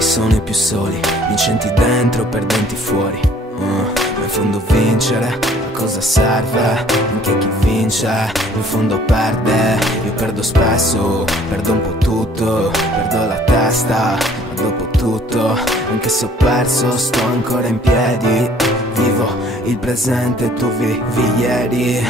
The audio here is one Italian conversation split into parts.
sono i più soli, vincenti dentro, perdenti fuori. Uh, in fondo vincere a cosa serve? Anche chi vince in fondo perde. Io perdo spesso, perdo un po' tutto, perdo la testa, ma dopo tutto, anche se ho perso, sto ancora in piedi. Vivo il presente, tu vivi ieri.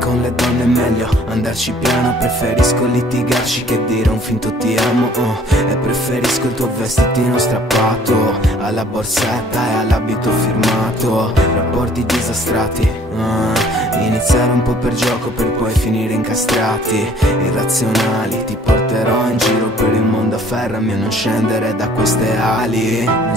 Con le donne è meglio andarci piano Preferisco litigarci che dire un finto ti amo. Oh. E preferisco il tuo vestitino strappato Alla borsetta e all'abito firmato. Rapporti disastrati uh. Iniziare un po' per gioco per poi finire incastrati Irrazionali Ti porterò in giro per il mondo Afferrami a non scendere da queste ali Non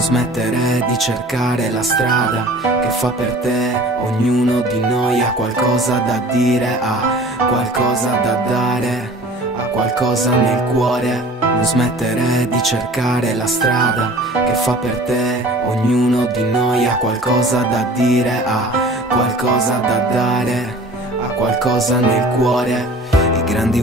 smettere di cercare la strada Che fa per te Ognuno di noi ha qualcosa da dire ha qualcosa da dare, ha qualcosa nel cuore. Non smettere di cercare la strada che fa per te. Ognuno di noi ha qualcosa da dire, ha qualcosa da dare, ha qualcosa nel cuore. I grandi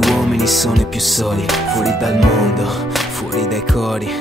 uomini sono i più soli, fuori dal mondo, fuori dai cori,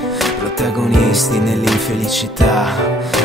protagonisti nell'infelicità,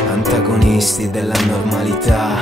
antagonisti della normalità.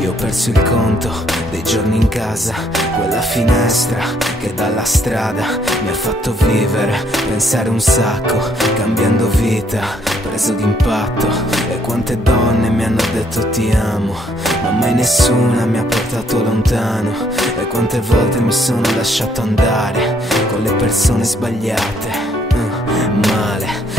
Io ho perso il conto dei giorni in casa, quella finestra che dalla strada mi ha fatto vivere, pensare un sacco, cambiando vita, preso d'impatto. E quante donne mi hanno detto ti amo, ma mai nessuna mi ha portato lontano. E quante volte mi sono lasciato andare con le persone sbagliate, uh, male,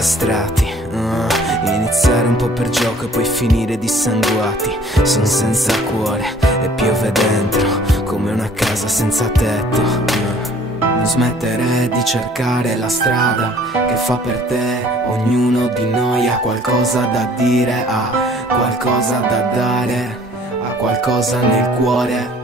rapporti disastrati. Uh, iniziare un po' per gioco e poi finire dissanguati. Sono senza cuore e piove dentro come una casa senza tetto. Uh, non smettere di cercare la strada che fa per te. Ognuno di noi ha qualcosa da dire, ha qualcosa da dare, ha qualcosa nel cuore